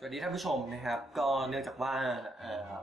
สวัสดีท่านผู้ชมนะครับ ก็เนื่องจากว่า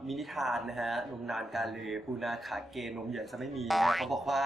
มินิทานนะฮะนมนานการเลยปูนาขาเกณฑ์นมเหยินจะไม่มีนะเขาบอกว่า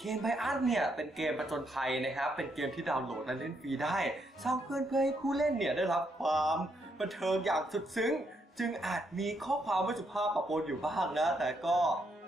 เกมไบอันเนี่ยเป็นเกมประจนภัยนะครับ เป็นเกมที่ดาวน์โหลดและเล่นฟรีได้ สร้างเพื่อนเพื่อให้ผู้เล่นเนี่ยได้รับความบันเทิงอย่างสุดซึ้ง จึงอาจมีข้อความไม่สุภาพปะปนอยู่บ้างนะ แต่ก็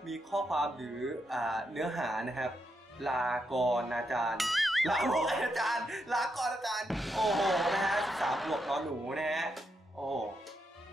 มีข้อความหรืออเนื้อหานะครับ ลากรอาจารย์ลาบอกอาจารย์ ลากร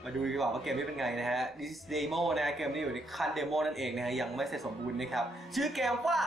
มาดูดีกว่าว่าเกมนี้เป็นไงนะฮะ This is demo นะฮะเกมนี้อยู่ในขั้นเดโมนั่นเองนะฮะยังไม่เสร็จสมบูรณ์นะครับ ชื่อเกมว่า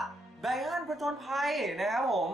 b บอันประจนภัยนะครับผม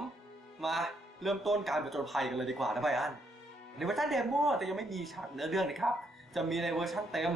มาเริ่มต้นการประจนภัยกันเลยดีกว่านะไบอันในเวอร์ชันเดโมแต่ยังไม่มีฉากเนื้อเรื่องนะครับ จะมีในเวอร์ชันเต็ม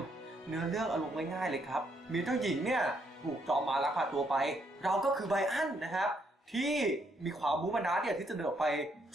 เนื้อเรื่องอารมณ์ง่ายๆเลยครับ มีเจ้าหญิงเนี่ยถูกจอมมารลักพาตัวไป เราก็คือไบอันนะครับที่มีความมุมานะเนี่ยที่จะเดินออกไป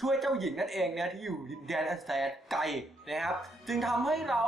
ช่วยเจ้าหญิงนั่นเองเนี่ยที่อยู่ดินแดนอันแสนไกลนะครับ จึงทำให้เรา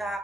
จาก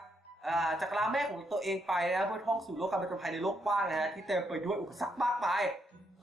จากลาแม่ของตัวเองไปนะเพื่อท่องสู่โลกการป็นจนภัยในโลกกว้างนะฮะที่เต็มไปด้วยอุปสรรคมากมาย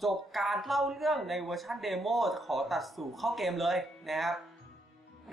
จบการเล่าเรื่องในเวอร์ชันเดโมจะขอตัดสู่เข้าเกมเลยนะครับ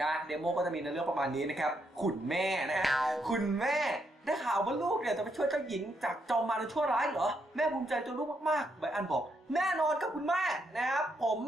นะเดโมก็จะมีในเรื่องประมาณนี้นะครับขุนแม่นะฮะคุณแม่ได้ข่าวว่าลูกเนี่ยจะไปช่วยเจ้าหญิงจากจอมมารชั่วร้ายเหรอ แม่ภูมิใจตัวลูกมากๆไบอันบอก แน่นอนครับคุณแม่นะครับผม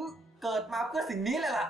เกิดมาเพื่อสิ่งนี้เลยล่ะ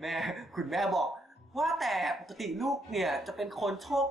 แม่คุณแม่บอก ว่าแต่ปกติลูกเนี่ยจะเป็นคนโชค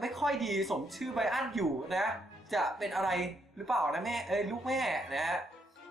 ไม่ค่อยดีสมชื่อไบอันอยู่นะ จะเป็นอะไรหรือเปล่านะแม่เอ้ยลูกแม่นะฮะ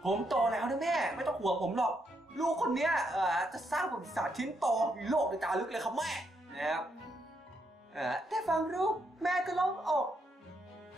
ผมโตแล้วนะแม่ ไม่ต้องห่วงผมหรอก ลูกคนเนี้ยเอ่อจะสร้างประวัติศาสตร์ชิ้นโตในโลกในจารึกเลยครับแม่นะครับเอ่อได้ฟังลูกแม่ก็โล่งอก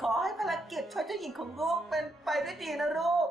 ขอให้ภารกิจช่วยเจ้าหญิงของลูกเป็นไปด้วยดีนะลูก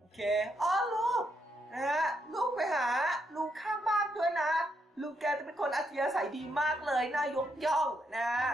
โอเคอ๋อลูกนะฮะลูกไปหาลุงข้างบ้านด้วยนะ ลุงแกจะเป็นคนอัธยาศัยดีมากเลยน่ายกย่องนะฮะ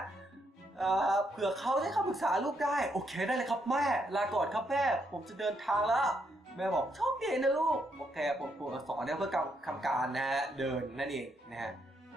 เอ่อเผื่อเขาได้คำปรึกษาลูกได้ โอเคได้เลยครับแม่ ลาก่อนครับแม่ ผมจะเดินทางแล้ว แม่บอกโชคดีนะลูก โอเคผมตัวอักษรเนี่ยเพื่อคำการนะฮะเดินนั่นเองนะฮะ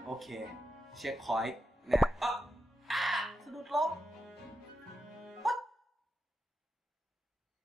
โอเค เช็คพอยต์นะอะอะสะดุดล้ม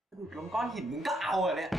สะดุดล้มก้อนหินมึงก็เอาอะเนี่ย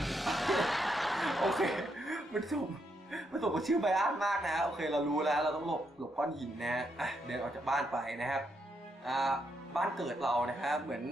โอเคมันถูก มันถูกกับชื่อไบอันมากนะโอเคเรารู้แล้ว เราต้องหลบหลบก้อนหินนะอะเดินออกจากบ้านไปนะครับอ่าบ้านเกิดเรานะฮะเหมือน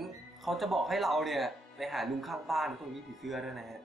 เขาจะบอกให้เราเนี่ย ไปหาลุงข้างบ้านตรงนี้ผีเสื้อด้วยนะฮะ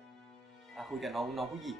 อะคุยกับน้องน้องผู้หญิง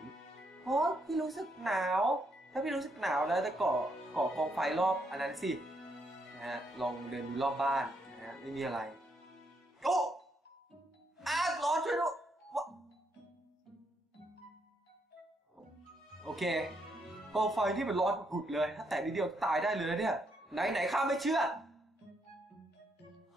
โอ้พี่รู้สึกหนาว ถ้าพี่รู้สึกหนาวแล้วจะก่อก่อกองไฟรอบอันนั้นสินะฮะลองเดินดูรอบบ้านนะฮะไม่มีอะไร โอเคกองไฟที่มันร้อนกุดเลย ถ้าแตะนิดเดียวตายได้เลยนะเนี่ย ไหนไหนข้าไม่เชื่อ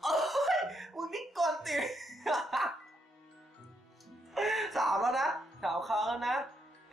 เอ้ยมึงนี่ก่อนติสามแล้วนะสามครั้งแล้วนะ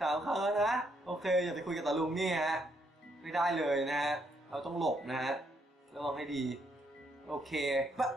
สามครั้งแล้วนะ โอเค อย่าไปคุยกับตาลุงนี่ฮะ ไม่ได้เลยนะฮะ เราต้องหลบนะฮะ ระวังให้ดี โอเคบะ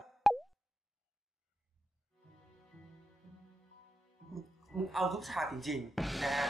มึงเอาทุกฉากจริง ๆ นะฮะ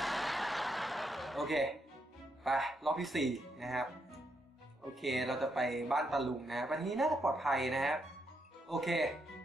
โอเค ไปรอบที่สี่นะครับ โอเค เราจะไปบ้านตาลุงนะวันนี้น่าจะปลอดภัยนะฮะโอเค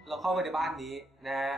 เราเข้าไปในบ้านนี้นะฮะ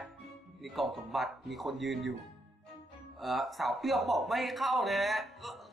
มีกล่องสมบัติ มีคนยืนอยู่ เออสาวเปรี้ยวบอกไม่ให้เข้านะฮะ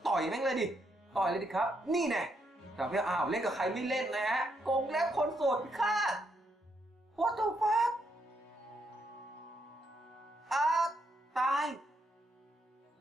ต่อยแม่งเลยดิ ต่อยเลยดิครับ นี่แน่สาวเปรี้ยวอ้าวเล่นกับใครไม่เล่นนะฮะ โกงแล้วคนโสดพิฆาต What the fuck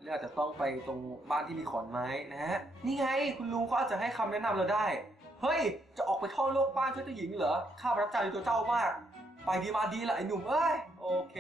รืออาจจะต้องไปตรงบ้านที่มีขอนไม้นะฮะ นี่ไงคุณลุงก็อาจจะให้คำแนะนำเราได้ เฮ้ย จะออกไปท่องโลกบ้านช่วยเจ้าหญิงเหรอ ข้าประทับใจในตัวเจ้ามาก ไปดีมาดีละไอ้หนุ่มเอ้ย โอเค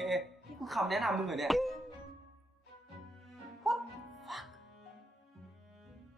นี่คือคำแนะนำมึงเหรอเนี่ย What fuck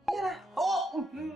นี่ยนะโอ้อื้อหือ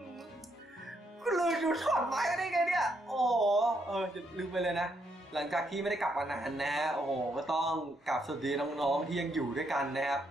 คุณลืมดูถอนไม้ได้ไงเนี่ย โอ้เอออย่าลืมไปเลยนะหลังจากที่ไม่ได้กลับมานานนะฮะ โอ้โห ก็ต้องกลับสวัสดีน้องๆที่ยังอยู่ด้วยกันนะครับ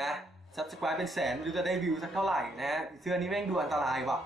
นะ subscribe เป็นแสนไม่รู้จะได้วิวสักเท่าไหร่นะฮะผีเสื้อนี้แม่งดูอันตรายว่ะ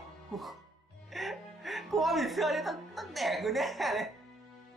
กูว่าผีเสื้อนี่ต้องต้องแดกกูแน่เลย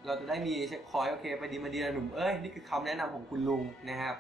เราจะได้มีเช็คพอยต์โอเคไปดีมาดีนะหนุ่มเอ้ยนี่คือคำแนะนำของคุณลุงนะครับ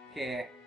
โอเค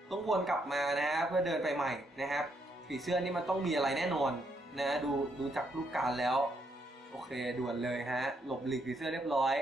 ต้องวนกลับมานะฮะเพื่อเดินไปใหม่นะครับผีเสื้อนี่มันต้องมีอะไรแน่นอนนะดูดูจากรูปการแล้วโอเคด่วนเลยฮะหลบหลีกผีเสื้อเรียบร้อย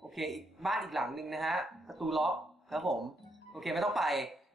โอเคอีกบ้านอีกหลังหนึ่งนะฮะประตูล็อกครับผม โอเคไม่ต้องไป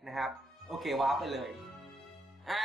นะครับ โอเควาร์ปไปเลย อ่า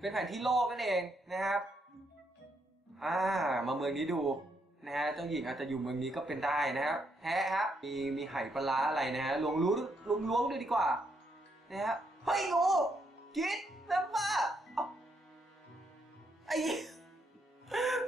เป็นแผนที่โลกนั่นเองนะครับ อ่า มาเมืองนี้ดูนะฮะเจ้าหญิงอาจจะอยู่เมืองนี้ก็เป็นได้นะฮะแฮะฮะมีมีไหปลาร้าอะไรนะฮะลวงรู้ลวงล้วงดูดีกว่านะฮะเฮ้ยงูกิดน้ำป้าเอ้าไอ้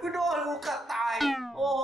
กูโดนงูกัดตาย โอ้โห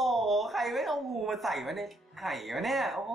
ใครไม่เอางูมาใส่ไว้ในไข่วะเนี่ยโอ้โห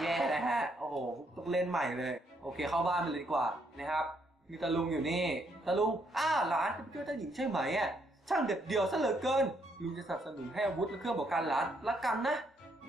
แย่นะฮะ โอ้โหต้องเล่นใหม่เลย โอเค เข้าบ้านไปเลยดีกว่านะครับ มีตาลุงอยู่นี่ตาลุงอ้าหลานเป็นเจ้าเจ้าหญิงใช่ไหมอะช่างเด็ดเดี่ยวซะเหลือเกิน ลุงจะสนับสนุนให้อาวุธและเครื่องบอกการหลานละกันนะ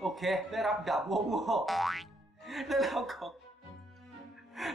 โอเค ได้รับดาบโง่ๆได้รับกอก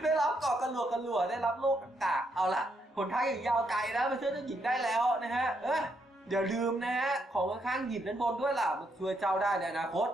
ได้รับกอกกระหลวกกระหลวได้รับโลกกากเอาละผลท้ายอย่างยาวไกลนะมาช่วยเจ้าหญิงได้แล้วนะฮะเอออย่าลืมนะฮะของข้างหยิบนั้นบนด้วยล่ะมันช่วยเจ้าได้ในอนาคต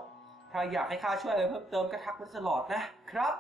ถ้าอยากให้ข้าช่วยอะไรเพิ่มเติมก็ทักมาตลอดนะครับ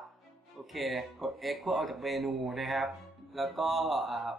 โอเค กด X เพื่อออกจากเมนูนะครับ แล้วก็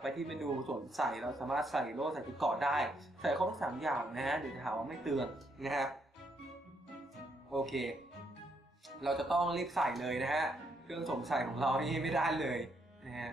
ไปที่เมนูส่วนใส่เราสามารถใส่โล่ใส่ที่เกาะได้ ใส่ครบทั้งสามอย่างนะฮะเดี๋ยวจะหาว่าไม่เตือนนะครับ โอเค เราจะต้องรีบใส่เลยนะฮะ เครื่องสวมใส่ของเรานี่ไม่ได้เลยนะฮะ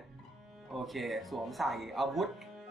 โอเค สวมใส่อาวุธ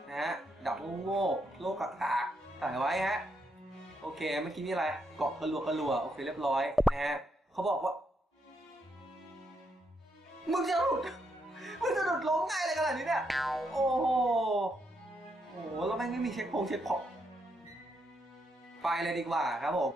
นะฮะ ดับโง่โลกกากๆใส่ไว้ฮะ โอเค เมื่อกี้นี่อะไร เกาะกระลัวกระลัว โอเคเรียบร้อยนะฮะ เขาบอกว่า มึงจะหลุด มึงจะหลุดล้มง่ายอะไรขนาดนี้เนี่ย โอ้โห โอ้โหแล้วแม่งไม่มีเช็คพงเช็คพอไปเลยดีกว่าครับผม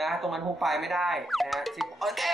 นะ ตรงนั้นคงไปไม่ได้นะฮะเช็คโอเค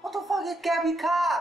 What the fuck แกพิฆาต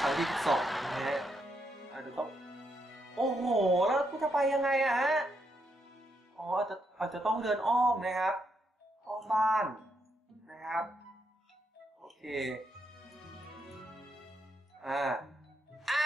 ครั้งที่สองนะฮะอาจจะต้องโอ้โห แล้วกูจะไปยังไงอะฮะ อ๋ออาจจะอาจจะต้องเดินอ้อมนะครับ อ้อมบ้านนะครับ โอเค อ่าอ่า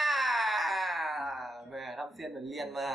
แหม่ทำเสียนเหมือนเรียนมา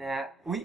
นะฮะอุ๊ย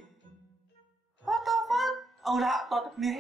What the fuck เอาละตอนนี้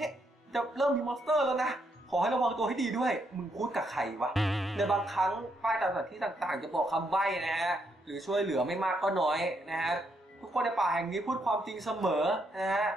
จะเริ่มมีมอนสเตอร์แล้วนะ ขอให้ระวังตัวให้ดีด้วย มึงพูดกับใครวะ ในบางครั้งป้ายตามสถานที่ต่างๆ จะบอกคำใบ้นะฮะ หรือช่วยเหลือไม่มากก็น้อยนะฮะ ทุกคนในป่าแห่งนี้พูดความจริงเสมอนะฮะ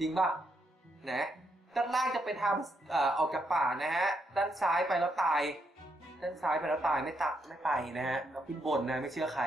จริงป่ะ นะ ด้านล่างจะเป็นทางเอ่อออกจากป่านะฮะ ด้านซ้ายไปแล้วตาย ด้านซ้ายไปแล้วตายไม่ตักไม่ไปนะฮะแล้วขึ้นบนนะไม่เชื่อใคร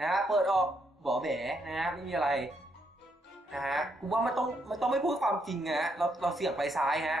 นะฮะเปิดออกบ่อแหมนะฮะไม่มีอะไรนะฮะกูว่ามันต้องมันต้องไม่พูดความจริงนะฮะเราเราเสี่ยงไปซ้ายฮะ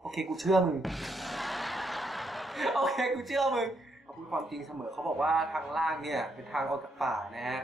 โอเคกูเชื่อมึงโอเคกูเชื่อมึงเขาพูดความจริงเสมอเขาบอกว่าทางล่างเนี่ยเป็นทางออกจากป่านะฮะ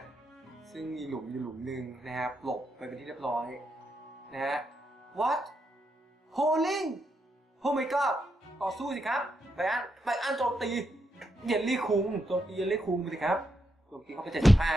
ซึ่งมีหลุมอยู่หลุมหนึ่งนะครับหลบไปเป็นที่เรียบร้อยนะฮะ what holding oh my god ต่อสู้สิครับ ไปอันไปอันโจมตีเยลลี่คุงโจมตีเยลลี่คุงไปสิครับโจมตีเข้าไปเจ็ดสิบห้า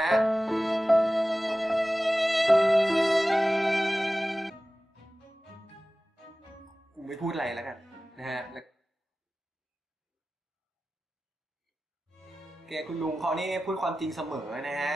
กูไม่พูดอะไรแล้วกันนะฮะแล้วแกคุณลุงเขานี่พูดความจริงเสมอนะฮะ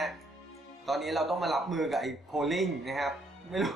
ตอนนี้เราต้องมารับมือกับไอ้โพลิงนะครับ ไม่รู้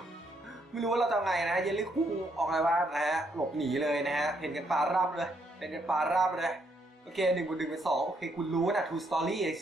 ไม่รู้ว่าเราจะไงนะเยลลี่คุงออกอะไรบ้างนะฮะ หลบหนีเลยนะฮะ เห็นกันปลาราบเลย เป็นกันปลาราบเลยโอเคหนึ่งบนหนึ่งเป็นสองโอเคคุณรู้นะ True Story ไอ้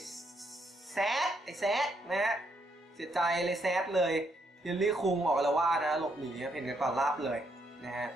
แซดไอ้แซดนะฮะเสียใจเลยแซดเลยเยลลี่คุงออกอะไรว่านะหลบหนีเห็นกันปลาราบเลยนะฮะ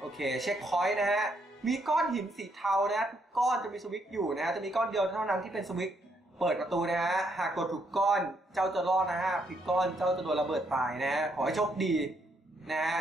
โอเคเช็คพอยต์นะฮะมีก้อนหินสีเทานะฮะก้อนจะมีสวิตช์อยู่นะฮะจะมีก้อนเดียวเท่านั้นที่เป็นสวิตช์เปิดประตูนะฮะหากกดถูกก้อนเจ้าจะรอดนะฮะผิดก้อนเจ้าจะโดนระเบิดตายนะฮะขอให้โชคดีนะฮะ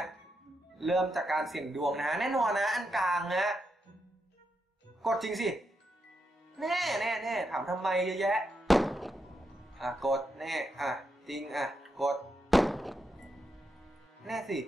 เริ่มจากการเสี่ยงดวงนะฮะแน่นอนนะอันกลางนะฮะ กดจริงสิ แน่แน่แน่ถามทำไมเยอะแยะ อะ กด แน่ อะ จริง อะ กด แน่สิ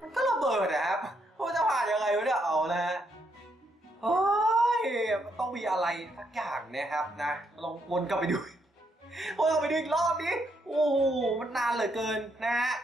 มันก็ระเบิดนะครับว่าจะผ่านยังไงวะเนี่ยเอานะโอ้ยมันต้องมีอะไรสักอย่างนะครับนะ ลองวนกลับไปดูวนกลับไปดูอีกรอบดิโอ้โห มันนานเหลือเกินนะฮะ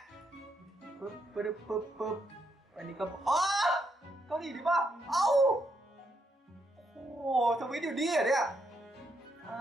ปึ๊บปึ๊บปึ๊บปึ๊บอันนี้ก็อ๋อ เกาหลีดิป่ะ เอ้า โอ้โหสวิตอยู่นี่เหรอเนี่ย อ่า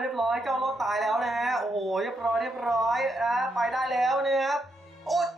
เรียบร้อย เจ้ารอดตายแล้วนะฮะ โอ้โห เรียบร้อย เรียบร้อยนะไปได้แล้วนะครับ โอ๊ย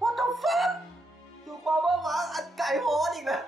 What the fuck ดูความว่าหมาอันไก่โพสอีกแล้ว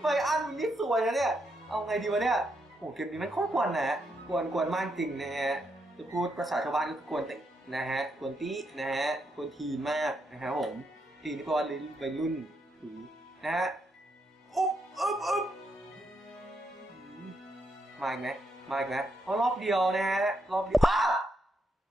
ไม่อันนี่สวยนะเนี่ย เอาไงดีวะเนี่ยโหเกมนี้มันโคตรกวนนะฮะ กวนกวนมากจริงนะฮะ จะพูดภาษาชาวบ้านก็คือกวนตะนะฮะ กวนตีนะฮะ กวนทีมากนะครับผม ทีนี่เพราะว่าวัยรุ่น ถือนะฮะอุ๊บอุ๊บอุ๊บมาอีกไหมมาอีกไหมอ๋อรอบเดียวนะฮะรอบเดียวอ้า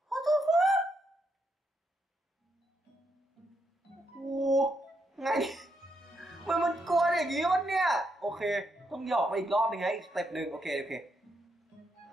What the fuck โอ้ไงมันมันกลัวอย่างงี้วะเนี่ยโอเค ต้องหยอกมาอีกรอบหนึงไงอีกสเต็ปหนึ่งโอเคโอเค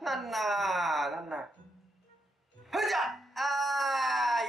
นั่นน่ะนั่นน่ะเฮ้ยจ้ะอ่า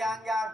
ยังยัง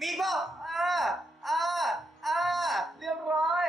มีเปล่าอ่าอ่า อ่าเรียบร้อย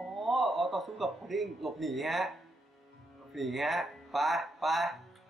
อ๋ออ๋อต่อสู้กับพุดดิ้งหลบหนีฮะหลบหนีฮะไปไป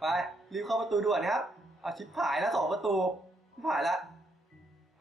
ไปรีบเข้าประตูด่วนครับเอาชิปหายแล้วสองประตูชิปหายแล้ว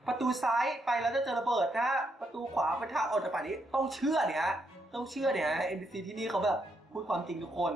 ประตูซ้ายไปแล้วจะเจอระเบิดนะฮะประตูขวาเป็นทางออกจากป่านี้ต้องเชื่อเนี่ยฮะต้องเชื่อเนี่ยฮะ NPC ที่นี่เขาแบบพูดความจริงทุกคน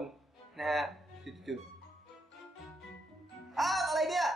นะฮะจุดๆอ้าวอะไรเนี่ย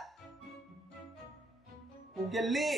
หมูเยลลี่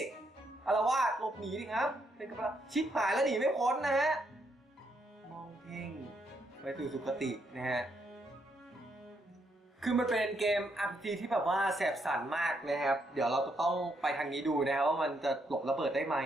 อารวาสหลบหนีดิครับ เป็นกำลังชิปหายแล้วหนีไม่พ้นนะฮะ มองเพ่งไปสู่สุคตินะฮะ คือมันเป็นเกม RPG ที่แบบว่าแสบสันมากนะครับ เดี๋ยวเราจะต้องไปทางนี้ดูนะครับว่ามันจะหลบระเบิดได้ไหม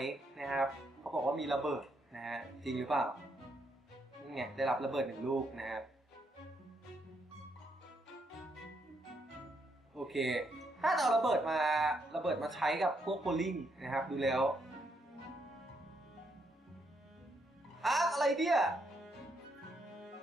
นะครับ เขาบอกว่ามีระเบิดนะฮะ จริงหรือเปล่านี่ไงได้รับระเบิดหนึ่งลูกนะครับ โอเค ถ้าเอาระเบิดมาระเบิดมาใช้กับพวกโคลิงนะครับดูแล้วอาอะไรเนี่ย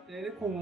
เดี๋ยวนี้คุง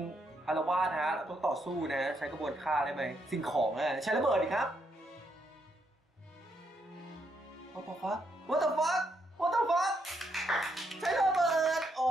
อารวาสนะฮะเราต้องต่อสู้นะฮะใช้กระบวนฆ่าได้ไหมสิ่งของอะใช้ระเบิดดิครับ What the fuck What the fuck What the fuck ใช้ระเบิด โอ้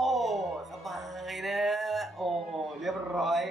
สบายนะ โอ้ เรียบร้อย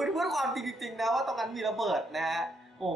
คือมันพูดความจริงจริงๆนะว่าตรงนั้นมีระเบิดนะฮะ โอ้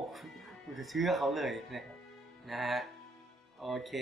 กูจะเชื่อเขาเลยนะครับนะฮะ โอเค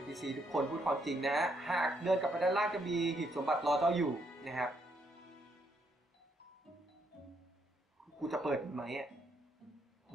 NPC ทุกคนพูดความจริงนะฮะ หากเดินกลับไปด้านล่างจะมีหีบสมบัติรอเจ้าอยู่นะครับ กูจะเปิดไหมอะ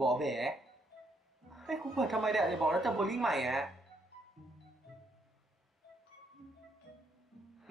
บอกแหมให้กูเปิดทำไมเนี่ยเดี๋ยวบอกแล้วจะโบลิ่งใหม่ฮะ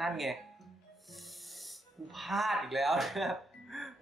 นั่นไง กูพลาดอีกแล้วนะครับ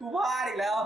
กูพลาดอีกแล้ว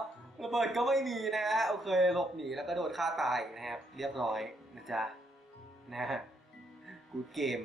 ระเบิดก็ไม่มีนะฮะโอเคหลบหนีแล้วก็โดนฆ่าตายนะครับเรียบร้อยนะจ๊ะนะฮะกูเกม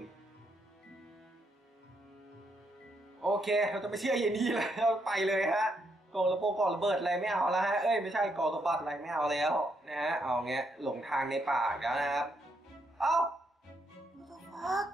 โอเค เราจะไม่เชื่อเยนนี่แล้วไปเลยฮะกองระโปงกองระเบิดอะไรไม่เอาแล้วฮะเอ้ยไม่ใช่กองสมบัติอะไรไม่เอาแล้วนะฮะเอาเงี้ยหลงทางในป่าอีกแล้วนะครับเอ้า What the fuck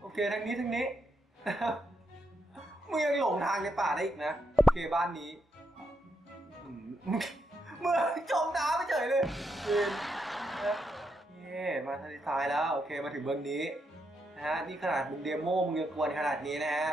โอเคทางนี้ทางนี้มึงยังหลงทางในป่าได้อีกนะโอเคบ้านนี้อืม เมื่อจมน้ำไปเฉยเลยเวนนะเย่มาทางที่ซ้ายแล้วโอเคมาถึงเบื้องนี้นะฮะนี่ขนาดมึงเดโมมึงยังกวนขนาดนี้นะฮะ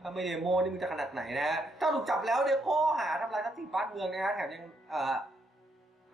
ถ้าไม่เดโมนี่มึงจะขนาดไหนนะฮะถ้าถูกจับแล้วเนี่ยข้อหาทำลายทรัพย์สินบ้านเมืองนะฮะแถมยังเอ่อ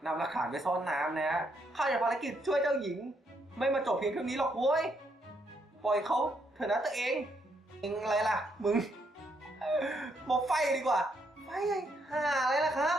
นำหลักฐานไปซ่อนน้ำนะฮะข้าอยากภารกิจช่วยเจ้าหญิง ไม่มาจบเพียงเท่านี้หรอกเว้ยปล่อยเขาเถอะนะตัวเอง เองอะไรล่ะ มึงบอกไฟดีกว่าไฟหาอะไรล่ะครับ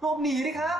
หลบหนีดิครับ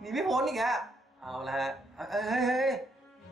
หนีไม่พ้นอีกอะเอาละฮะเฮ้ยเฮ้ยเฮ้ย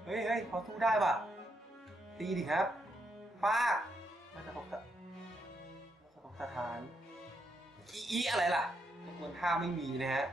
เฮ้ยเฮ้ยพอสู้ได้ป่ะ ตีดิครับ ป้ามันจะตกสะมันจะตกสถานอีอะไรล่ะจำนวนท่าไม่มีนะฮะ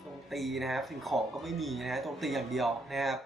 โจมตีนะครับ สิ่งของก็ไม่มีนะฮะโจมตีอย่างเดียวนะครับ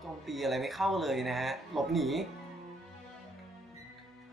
โจมตีอะไรไม่เข้าเลยนะฮะ หลบหนี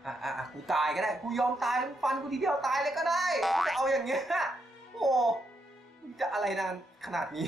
อะอะอะกูตายก็ได้ กูยอมตายแล้วฟันกูทีเดียวตายเลยก็ได้จะเอาอย่างเงี้ย โอ้จะอะไรนานขนาดนี้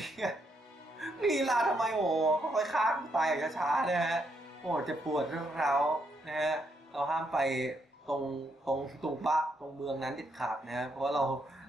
ลีลาทำไมโอ้ค่อยๆฆ่ากูตายอย่างช้าๆนะฮะโอ้จะปวดเรื่องราวนะฮะเราห้ามไปตรงตรงตรงบ้าตรงเมืองนั้นเด็ดขาดนะฮะเพราะว่าเรา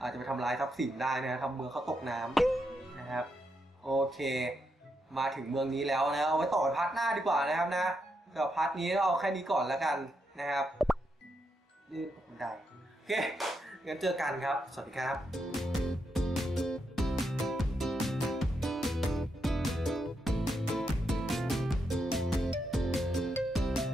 อาจจะไปทำลายทรัพย์สินได้นะฮะทำเมืองเขาตกน้ำนะครับ โอเค มาถึงเมืองนี้แล้วนะเอาไว้ต่อพาร์ทหน้าดีกว่านะครับนะสำหรับพาร์ทนี้เราเอาแค่นี้ก่อนแล้วกันนะครับลื่นตกบันไดโอเคงั้นเจอกันครับ สวัสดีครับ